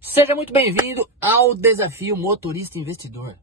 Seja muito bem-vindo ao Desafio Motorista Investidor,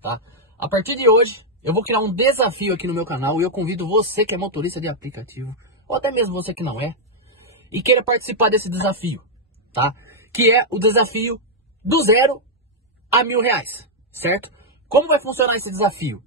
tá? A partir de hoje, eu vou criar um desafio aqui no meu canal e eu convido você que é motorista de aplicativo, ou até mesmo você que não é, e queira participar desse desafio, tá? Que é o desafio do zero a mil reais, certo? Como vai funcionar esse desafio?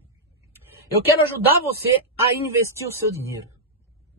Eu quero ajudar você a investir o seu dinheiro.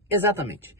Exatamente.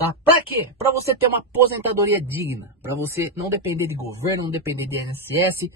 Tá? Para quê? Para você ter uma aposentadoria digna, para você não depender de governo, não depender de INSS,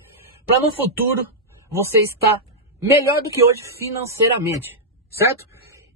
para no futuro você estar melhor do que hoje financeiramente, certo?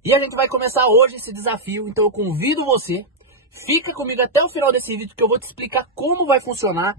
E a gente vai começar hoje esse desafio, então eu convido você, fica comigo até o final desse vídeo que eu vou te explicar como vai funcionar.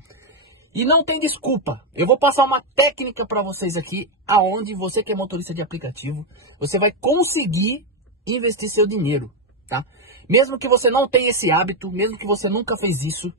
E não tem desculpa. Eu vou passar uma técnica para vocês aqui, aonde você que é motorista de aplicativo, você vai conseguir investir seu dinheiro, tá? Mesmo que você não tenha esse hábito, mesmo que você nunca fez isso,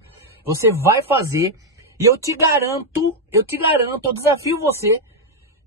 você vai fazer. E eu te garanto, eu te garanto, eu desafio você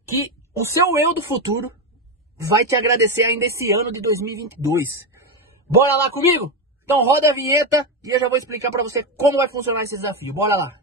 que o seu eu do futuro vai te agradecer ainda esse ano de 2022. Bora lá comigo? Então roda a vinheta e eu já vou explicar para você como vai funcionar esse desafio. Bora lá.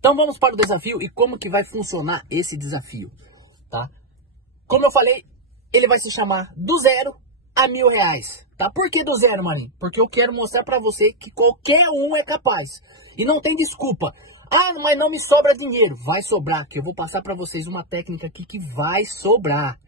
Então vamos para o desafio e como que vai funcionar esse desafio, tá? Como eu falei, ele vai se chamar do zero a mil reais, tá? Por que do zero, Marinho? Porque eu quero mostrar para você que qualquer um é capaz e não tem desculpa. Ah, mas não me sobra dinheiro. Vai sobrar, que eu vou passar para vocês uma técnica aqui que vai sobrar,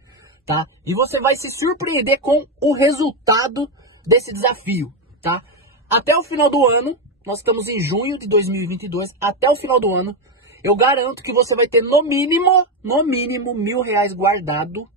tá? E você vai se surpreender com o resultado desse desafio, tá? Até o final do ano, nós estamos em junho de 2022, até o final do ano, eu garanto que você vai ter no mínimo, no mínimo, mil reais guardado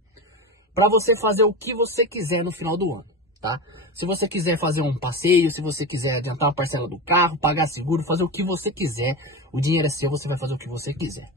para você fazer o que você quiser no final do ano, tá? Se você quiser fazer um passeio, se você quiser adiantar a parcela do carro, pagar seguro, fazer o que você quiser, o dinheiro é seu, você vai fazer o que você quiser,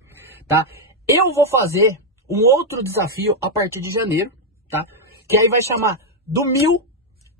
tá? Eu vou fazer um outro desafio a partir de janeiro, tá? Que aí vai chamar do mil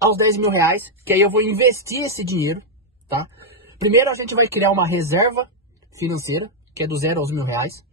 aos 10 mil reais, que aí eu vou investir esse dinheiro, tá? Primeiro a gente vai criar uma reserva financeira, que é do zero aos mil reais.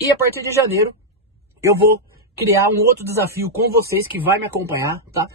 E a partir de janeiro eu vou criar um outro desafio com vocês que vai me acompanhar, tá?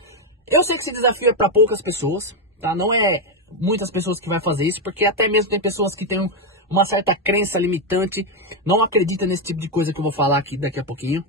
Eu sei que esse desafio é para poucas pessoas, tá? Não é muitas pessoas que vai fazer isso, porque até mesmo tem pessoas que têm uma certa crença limitante, não acredita nesse tipo de coisa que eu vou falar aqui daqui a pouquinho,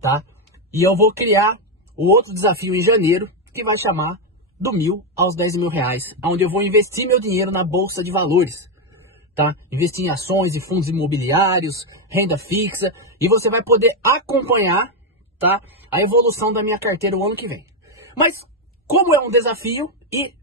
tá? E eu vou criar o outro desafio em janeiro, que vai chamar do mil aos 10 mil reais, onde eu vou investir meu dinheiro na bolsa de valores, tá? Investir em ações e fundos imobiliários, renda fixa, e você vai poder acompanhar, tá? A evolução da minha carteira o ano que vem. Mas como é um desafio e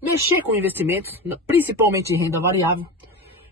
mexer com investimentos, principalmente em renda variável,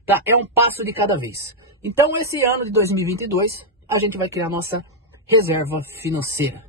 tá? É um passo de cada vez. Então esse ano de 2022 a gente vai criar nossa reserva financeira.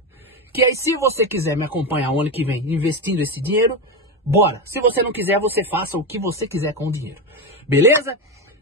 Que aí, se você quiser me acompanhar o ano que vem investindo esse dinheiro, bora. Se você não quiser, você faça o que você quiser com o dinheiro. Beleza?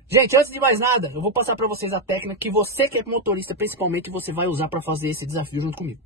Gente, antes de mais nada, eu vou passar para vocês a técnica que você que é motorista, principalmente, você vai usar para fazer esse desafio junto comigo.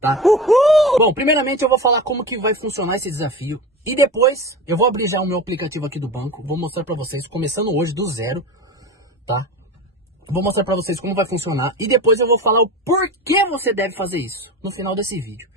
Tá? Uhul! Bom, primeiramente eu vou falar como que vai funcionar esse desafio. E depois eu vou abrir já o meu aplicativo aqui do banco. Vou mostrar para vocês, começando hoje do zero, tá? Vou mostrar para vocês como vai funcionar e depois eu vou falar o porquê você deve fazer isso no final desse vídeo.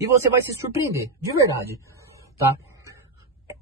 E você vai se surpreender, de verdade, tá?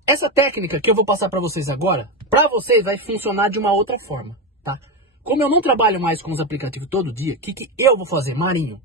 Essa técnica que eu vou passar para vocês agora, para vocês vai funcionar de uma outra forma, tá? Como eu não trabalho mais com os aplicativos todo dia, o que, que eu vou fazer, Marinho?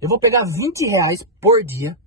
Eu vou pegar 20 reais por dia,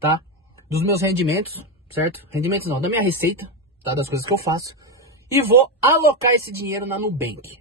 tá? Dos meus rendimentos, certo? Rendimentos não, da minha receita, tá? Das coisas que eu faço. E vou alocar esse dinheiro na Nubank,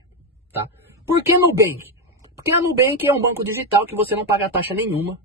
tá? Por que Nubank? Porque a Nubank é um banco digital que você não paga taxa nenhuma,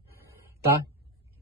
tá?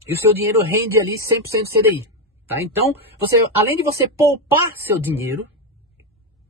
E o seu dinheiro rende ali 100% CDI, tá? Então, você, além de você poupar seu dinheiro,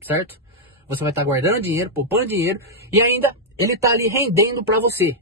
certo? Você vai estar guardando dinheiro, poupando dinheiro e ainda ele está ali rendendo para você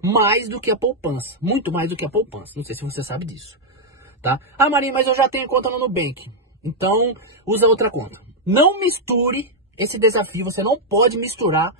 mais do que a poupança, muito mais do que a poupança. Não sei se você sabe disso, tá? Ah, Marinho, mas eu já tenho conta no Nubank. Então, usa outra conta. Não misture esse desafio, você não pode misturar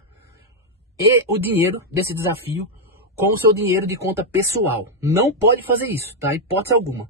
e o dinheiro desse desafio com o seu dinheiro de conta pessoal. Não pode fazer isso, tá? Hipótese alguma.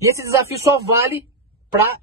E esse desafio só vale para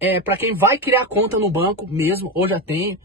é, para quem vai criar conta no banco mesmo, ou já tem,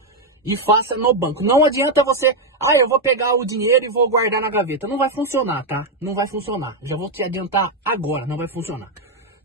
e faça no banco. Não adianta você, ah, eu vou pegar o dinheiro e vou guardar na gaveta. Não vai funcionar, tá? Não vai funcionar. Já vou te adiantar agora, não vai funcionar,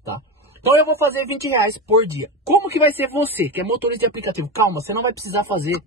tá? Então eu vou fazer 20 reais por dia. Como que vai ser você, que é motorista de aplicativo? Calma, você não vai precisar fazer,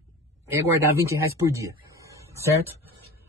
é guardar 20 reais por dia, certo?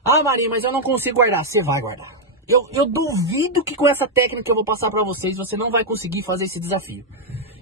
Ah, Marinho, mas eu não consigo guardar. Você vai guardar. Eu, eu duvido que com essa técnica que eu vou passar para vocês, você não vai conseguir fazer esse desafio.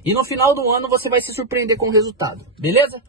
E no final do ano você vai se surpreender com o resultado, beleza?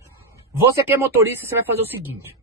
Você que é motorista, você vai fazer o seguinte,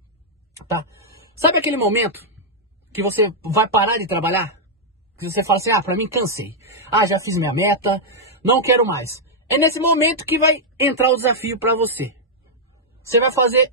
tá? Sabe aquele momento que você vai parar de trabalhar? Que você fala assim, ah, pra mim cansei. Ah, já fiz minha meta, não quero mais. É nesse momento que vai entrar o desafio para você. Você vai fazer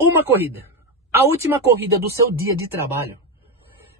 uma corrida. A última corrida do seu dia de trabalho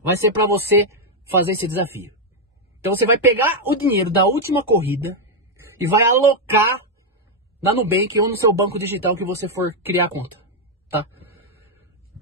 vai ser para você fazer esse desafio. Então você vai pegar o dinheiro da última corrida e vai alocar na Nubank ou no seu banco digital que você for criar a conta, tá?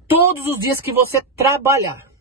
Todos os dias que você trabalhar.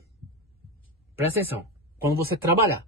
Presta atenção quando você trabalhar.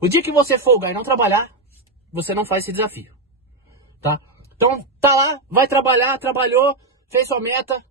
O dia que você folgar e não trabalhar, você não faz esse desafio. Tá? Então, tá lá, vai trabalhar, trabalhou, fez sua meta,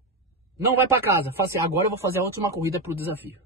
não vai para casa. Fala assim, agora eu vou fazer a última corrida pro desafio.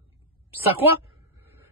Sacou?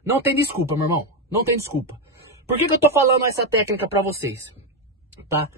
Não tem desculpa, meu irmão. Não tem desculpa. Por que, que eu tô falando essa técnica para vocês? Tá?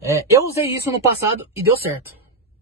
É, eu usei isso no passado e deu certo.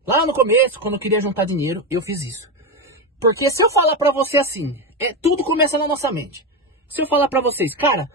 Lá no começo, quando eu queria juntar dinheiro, eu fiz isso. Porque se eu falar para você assim, é tudo começa na nossa mente. Se eu falar para vocês, cara,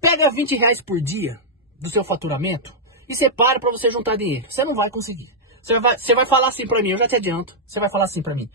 pega 20 reais por dia do seu faturamento e separa para você juntar dinheiro. Você não vai conseguir. Você vai, você vai falar assim para mim, eu já te adianto. Você vai falar assim para mim.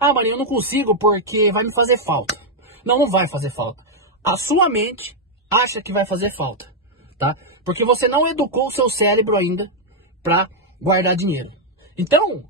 Ah, Marinho, eu não consigo porque vai me fazer falta. Não, não vai fazer falta. A sua mente acha que vai fazer falta, tá? Porque você não educou o seu cérebro ainda para guardar dinheiro. Então,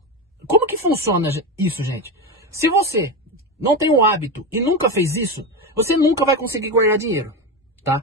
como que funciona isso, gente? Se você não tem o hábito e nunca fez isso, você nunca vai conseguir guardar dinheiro, tá?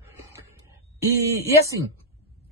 E, e assim,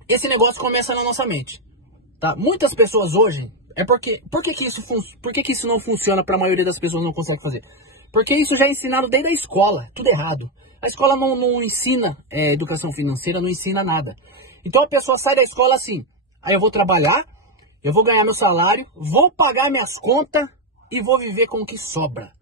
esse negócio começa na nossa mente, tá? Muitas pessoas hoje, é porque, por que que isso, por que que isso não funciona para a maioria das pessoas não consegue fazer? Porque isso já é ensinado desde a escola, tudo errado. A escola não, não ensina é, educação financeira, não ensina nada. Então a pessoa sai da escola assim, aí eu vou trabalhar, eu vou ganhar meu salário, vou pagar minhas contas e vou viver com o que sobra.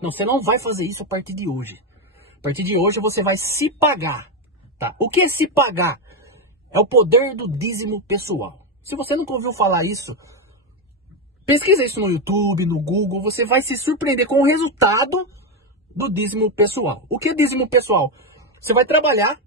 Não, você não vai fazer isso a partir de hoje. A partir de hoje você vai se pagar, tá? O que é se pagar? É o poder do dízimo pessoal. Se você nunca ouviu falar isso, pesquisa isso no YouTube, no Google, você vai se surpreender com o resultado do dízimo pessoal. O que é dízimo pessoal? Você vai trabalhar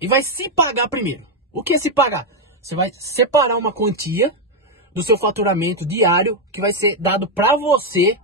e vai se pagar primeiro. O que é se pagar? Você vai separar uma quantia do seu faturamento diário que vai ser dado para você.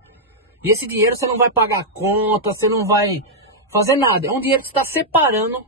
E esse dinheiro você não vai pagar conta, você não vai fazer nada. É um dinheiro que você está separando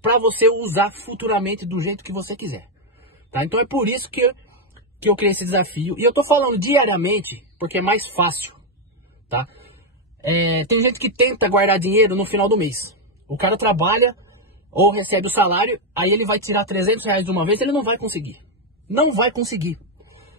para você usar futuramente do jeito que você quiser. Tá? Então é por isso que eu, que eu criei esse desafio. E eu estou falando diariamente porque é mais fácil. Tá? É, tem gente que tenta guardar dinheiro no final do mês. O cara trabalha ou recebe o salário, aí ele vai tirar 300 reais de uma vez, ele não vai conseguir. Não vai conseguir.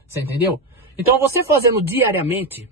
Você entendeu? Então você fazendo diariamente,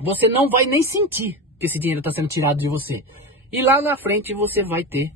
você não vai nem sentir que esse dinheiro está sendo tirado de você. E lá na frente você vai ter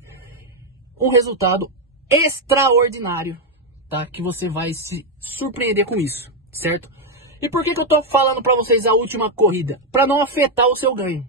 um resultado extraordinário, tá? Que você vai se surpreender com isso, certo? E por que, que eu tô falando para vocês a última corrida? Para não afetar o seu ganho,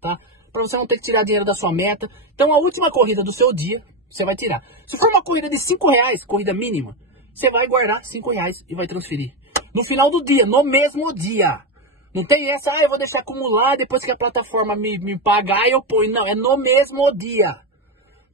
tá? Para você não ter que tirar dinheiro da sua meta. Então a última corrida do seu dia, você vai tirar. Se for uma corrida de 5 reais, corrida mínima, você vai guardar 5 reais e vai transferir. No final do dia, no mesmo dia. Não tem essa, ah, eu vou deixar acumular, depois que a plataforma me, me pagar, eu ponho. Não, é no mesmo dia.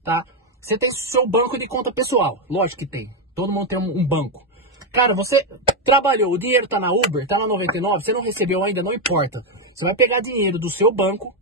Tá? Você tem seu banco de conta pessoal. Lógico que tem. Todo mundo tem um, banco. Cara, você trabalhou, o dinheiro tá na Uber, tá na 99, você não recebeu ainda, não importa. Você vai pegar dinheiro do seu banco,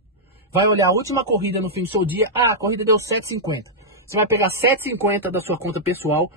vai olhar a última corrida no fim do seu dia, ah, a corrida deu 7,50. Você vai pegar 7,50 da sua conta pessoal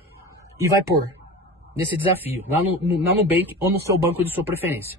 e vai pôr nesse desafio, lá no, no, na Nubank ou no seu banco de sua preferência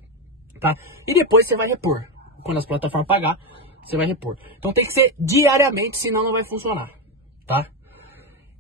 tá? E depois você vai repor. Quando as plataformas pagar, você vai repor. Então tem que ser diariamente, senão não vai funcionar, tá?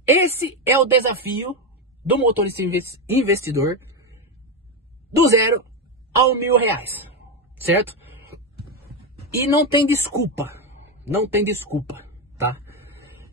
Esse é o desafio do motorista investidor do zero ao mil reais, certo? E não tem desculpa, não tem desculpa, tá?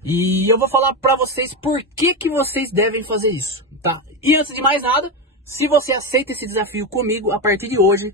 E eu vou falar para vocês por que, que vocês devem fazer isso, tá? E antes de mais nada, se você aceita esse desafio comigo, a partir de hoje,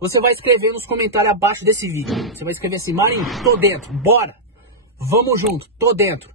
você vai escrever nos comentários abaixo desse vídeo. Você vai escrever assim, Marinho, tô dentro, bora! Vamos junto, tô dentro,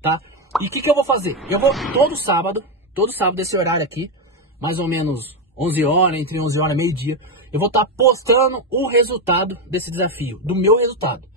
tá? E o que, que eu vou fazer? Eu vou todo sábado, todo sábado desse horário aqui, mais ou menos 11 horas, entre 11 horas e meio-dia, eu vou estar tá postando o resultado desse desafio, do meu resultado,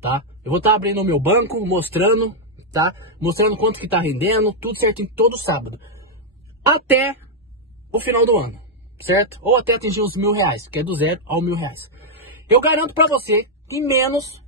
tá? Eu vou estar tá abrindo o meu banco, mostrando, tá? Mostrando quanto que tá rendendo, tudo certinho, todo sábado. Até o final do ano, certo? Ou até atingir os mil reais, que é do zero ao mil reais. Eu garanto para você que em menos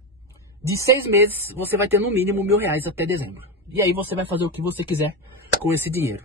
de seis meses você vai ter no mínimo mil reais até dezembro. E aí você vai fazer o que você quiser com esse dinheiro.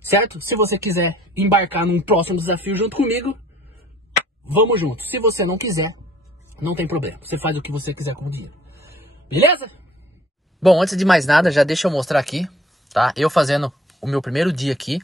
Certo? Se você quiser embarcar num próximo desafio junto comigo, vamos junto. Se você não quiser, não tem problema. Você faz o que você quiser com o dinheiro. Beleza? Bom, antes de mais nada, já deixa eu mostrar aqui, tá? Eu fazendo o meu primeiro dia aqui,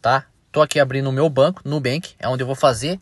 tá? Tô aqui abrindo o meu banco, Nubank, é onde eu vou fazer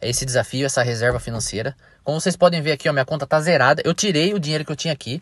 esse desafio, essa reserva financeira. Como vocês podem ver aqui, ó, minha conta tá zerada. Eu tirei o dinheiro que eu tinha aqui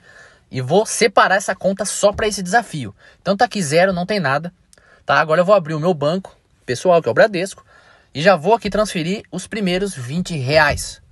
e vou separar essa conta só para esse desafio. Então tá aqui zero, não tem nada. Tá? Agora eu vou abrir o meu banco pessoal, que é o Bradesco, e já vou aqui transferir os primeiros 20 reais.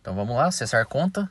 Então vamos lá, acessar conta.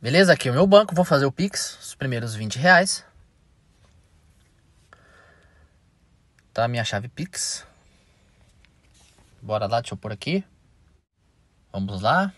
Beleza, aqui é o meu banco, vou fazer o Pix, os primeiros 20 reais. Tá a minha chave Pix. Bora lá, deixa eu pôr aqui. Vamos lá.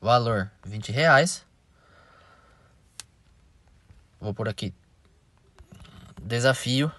Valor 20 reais. Vou por aqui. Desafio.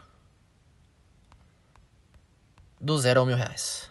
Do zero ao mil reais.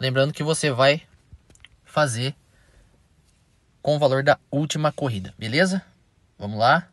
Lembrando que você vai fazer com o valor da última corrida, beleza? Vamos lá.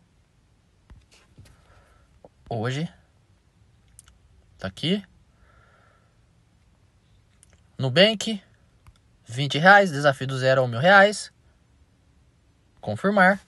Hoje. Tá aqui. Nubank, 20 reais, desafio do zero ao mil reais. Confirmar.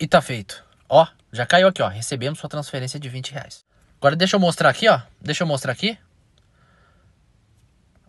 E tá feito. Ó, já caiu aqui, ó. Recebemos sua transferência de 20 reais. Agora deixa eu mostrar aqui, ó. Deixa eu mostrar aqui.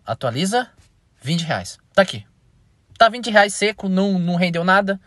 Atualiza. 20 reais. Tá aqui. Tá 20 reais seco, não, não rendeu nada.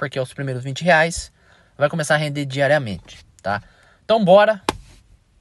Porque os primeiros 20 reais. Vai começar a render diariamente, tá? Então bora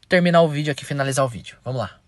terminar o vídeo aqui, finalizar o vídeo. Vamos lá.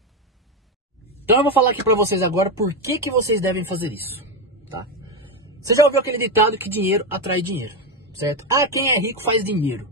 Então eu vou falar aqui pra vocês agora por que, que vocês devem fazer isso, tá? Você já ouviu aquele ditado que dinheiro atrai dinheiro, certo? Ah, quem é rico faz dinheiro,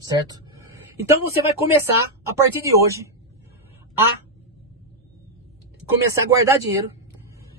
certo? Então você vai começar, a partir de hoje, a começar a guardar dinheiro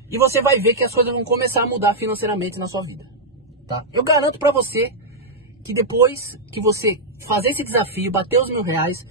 e você vai ver que as coisas vão começar a mudar financeiramente na sua vida, tá? Eu garanto pra você que depois que você fazer esse desafio, bater os mil reais,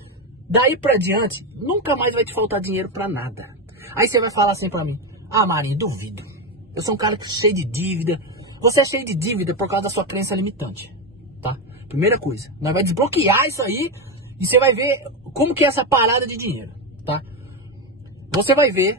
Daí pra diante, nunca mais vai te faltar dinheiro pra nada. Aí você vai falar assim pra mim: Ah, Marinho, duvido. Eu sou um cara cheio de dívida. Você é cheio de dívida por causa da sua crença limitante, tá? Primeira coisa. Nós vai desbloquear isso aí e você vai ver como que é essa parada de dinheiro, tá? Você vai ver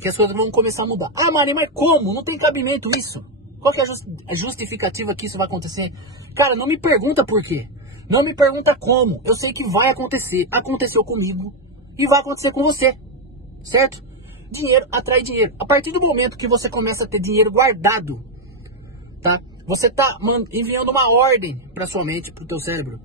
que as coisas vão começar a mudar. Ah, Marinho, mas como? Não tem cabimento isso. Qual que é a justificativa que isso vai acontecer? Cara, não me pergunta por quê. Não me pergunta como. Eu sei que vai acontecer. Aconteceu comigo e vai acontecer com você. Certo? Dinheiro atrai dinheiro. A partir do momento que você começa a ter dinheiro guardado, tá? Você tá enviando uma ordem para sua mente, para o teu cérebro,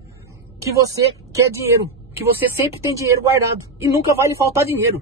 que você quer dinheiro, que você sempre tem dinheiro guardado e nunca vai lhe faltar dinheiro.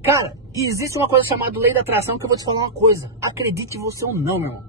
Cara, existe uma coisa chamada lei da atração que eu vou te falar uma coisa. Acredite você ou não, meu irmão.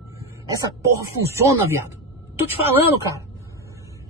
Essa porra funciona, viado. Tô te falando, cara.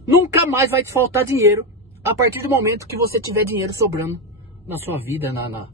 Nunca mais vai te faltar dinheiro a partir do momento que você tiver dinheiro sobrando na sua vida, na, na,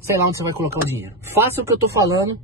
sei lá onde você vai colocar o dinheiro. Faça o que eu tô falando,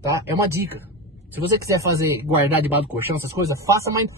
tá? É uma dica. Se você quiser fazer, guardar debaixo do colchão, essas coisas, faça, mas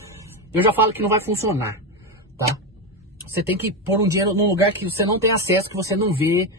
eu já falo que não vai funcionar, tá? Você tem que pôr um dinheiro num lugar que você não tem acesso, que você não vê,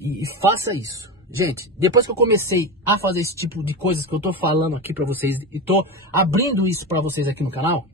e, e faça isso. Gente, depois que eu comecei a fazer esse tipo de coisas que eu tô falando aqui pra vocês, e tô abrindo isso pra vocês aqui no canal,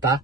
tá?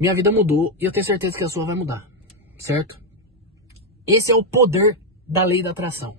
Minha vida mudou e eu tenho certeza que a sua vai mudar, certo? Esse é o poder da lei da atração.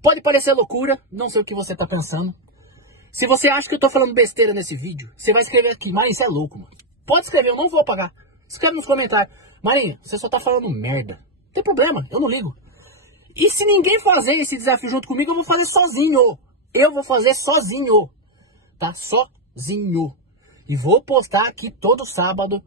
Pode parecer loucura, não sei o que você está pensando. Se você acha que eu estou falando besteira nesse vídeo, você vai escrever aqui, mas isso é louco, mano. Pode escrever, eu não vou apagar. Escreve nos comentários. Marinho, você só tá falando merda. Não tem problema, eu não ligo. E se ninguém fazer esse desafio junto comigo, eu vou fazer sozinho. Eu vou fazer sozinho. Tá? Sozinho. E vou postar aqui todo sábado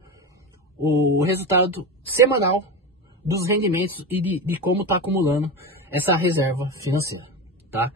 o resultado semanal dos rendimentos e de, de como está acumulando essa reserva financeira, tá?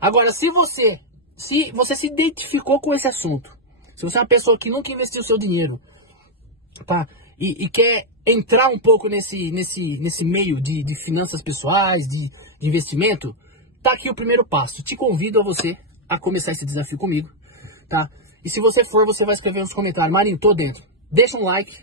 Agora, se você se você se identificou com esse assunto, se você é uma pessoa que nunca investiu seu dinheiro, tá? E, e quer entrar um pouco nesse, nesse, nesse meio de, de finanças pessoais, de, de investimento, tá aqui o primeiro passo. Te convido a você a começar esse desafio comigo, tá? E se você for, você vai escrever nos comentários, Marinho, tô dentro. Deixa um like,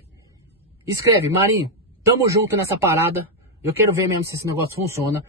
escreve, Marinho, tamo junto nessa parada. Eu quero ver mesmo se esse negócio funciona.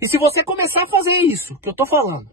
E se você começar a fazer isso que eu tô falando,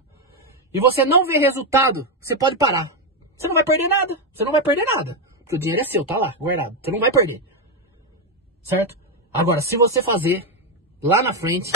e você não ver resultado, você pode parar. Você não vai perder nada. Você não vai perder nada. Porque o dinheiro é seu, tá lá, guardado. Você não vai perder. Certo? Agora, se você fazer lá na frente,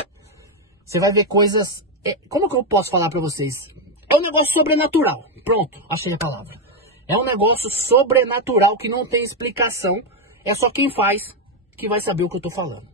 você vai ver coisas. É, como que eu posso falar para vocês? É um negócio sobrenatural. Pronto, achei a palavra. É um negócio sobrenatural que não tem explicação. É só quem faz que vai saber o que eu tô falando.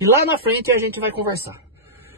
E lá na frente a gente vai conversar.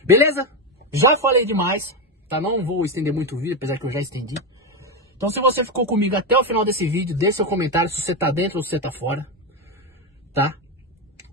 Beleza? Já falei demais, tá? Não vou estender muito o vídeo, apesar que eu já estendi. Então se você ficou comigo até o final desse vídeo, deixe seu comentário se você tá dentro ou se você tá fora, tá?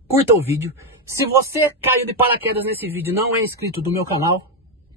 Curta o vídeo. Se você caiu de paraquedas nesse vídeo não é inscrito do meu canal,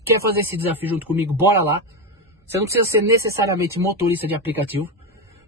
quer fazer esse desafio junto comigo, bora lá. Você não precisa ser necessariamente motorista de aplicativo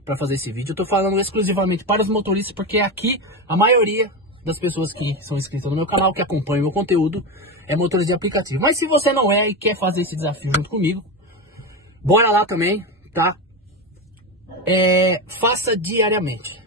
para fazer esse vídeo. Eu tô falando exclusivamente para os motoristas, porque aqui a maioria das pessoas que são inscritas no meu canal, que acompanham o meu conteúdo, é motorista de aplicativo. Mas se você não é e quer fazer esse desafio junto comigo, bora lá também, tá? É, faça diariamente.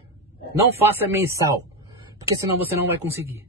Não faça mensal, porque senão você não vai conseguir.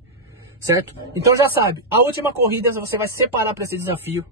Certo? Então já sabe, a última corrida você vai separar para esse desafio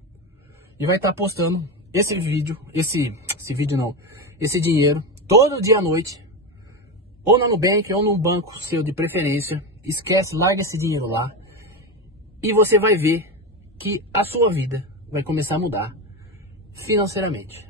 e vai estar tá postando esse vídeo, esse esse vídeo não, esse dinheiro todo dia à noite, ou no Nubank ou num banco seu de preferência. Esquece, larga esse dinheiro lá e você vai ver que a sua vida vai começar a mudar financeiramente.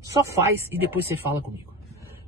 Só faz e depois você fala comigo.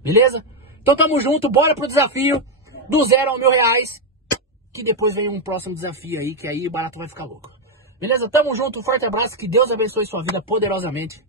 Beleza? Então tamo junto, bora pro desafio do zero ao mil reais. Que depois vem um próximo desafio aí, que aí o barato vai ficar louco. Beleza? Tamo junto, um forte abraço, que Deus abençoe sua vida poderosamente.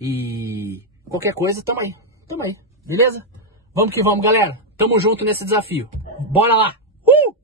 E qualquer coisa, tamo aí. Tamo aí. Beleza? Vamos que vamos, galera. Tamo junto nesse desafio. Bora lá! Uh!